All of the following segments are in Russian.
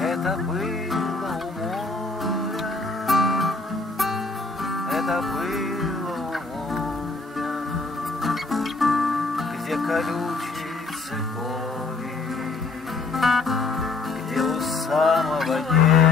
это было у моря, это было у моря, где колючие цикори, где у самого неба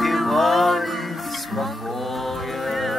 упивались покоя,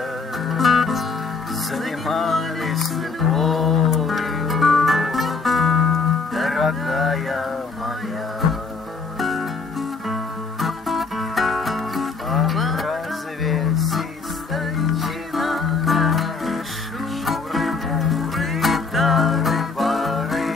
занимались любовью, дорогая моя. По развесистой чинарой Шуры-муры, тары-пары,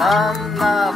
А на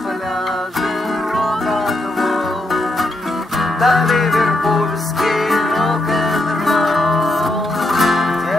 Ливерпульский рок-н-ролл. Ты,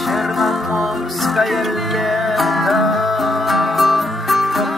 черноморское лето,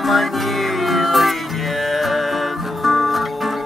Манилы нету,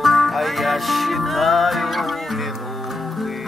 а я считаю минуты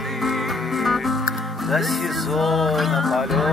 до сезона полета,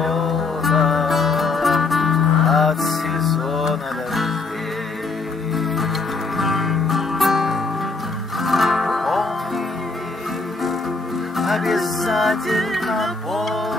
обязательно помни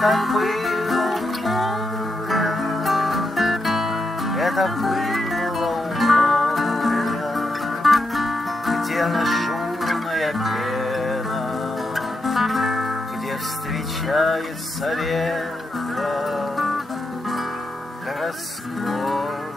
это было у моря, это было у моря, где она шумная пена, где встречается лето, городской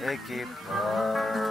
экипаж.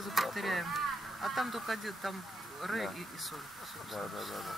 Следующем разу повторяем. А там только один, там ре Да. и, и соль. Да, да, да, да.